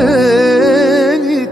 هانت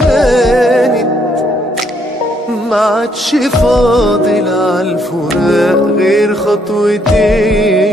هانت. ما عادش فاضل عالفراق غير خطوتين.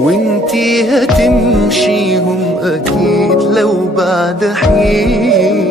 وانتي هتمشيهم أكيد لو بعد حين.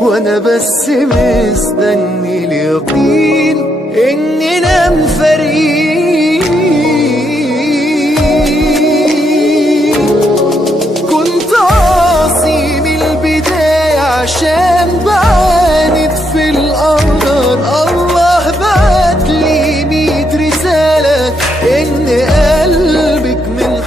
وأنا بس مستني اليقين إننا مفارقين.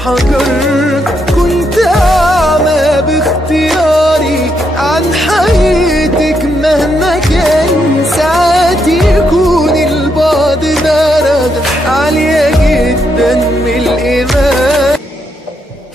قلبك من حجر كنت أعمى باختياري عن حياتك مهما كان. ساعات يكون البعد درجة عالية جدا من الإيمان.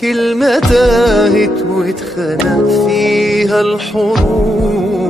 كلمة تاهت واتخنق فيها الحروف.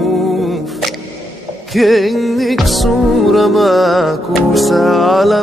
كأنك صورة معكوسة على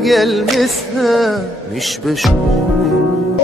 وباجي ألمسها مش بشوف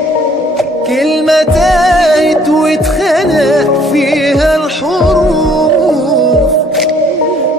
كلمة تاهت واتخنق فيها الحروف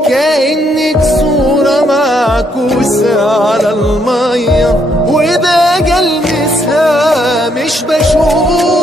كأنك صورة معكوسة على المية وباجي مش بشوف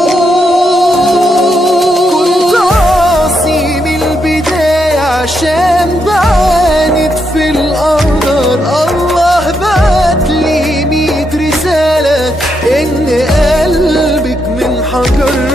daha gör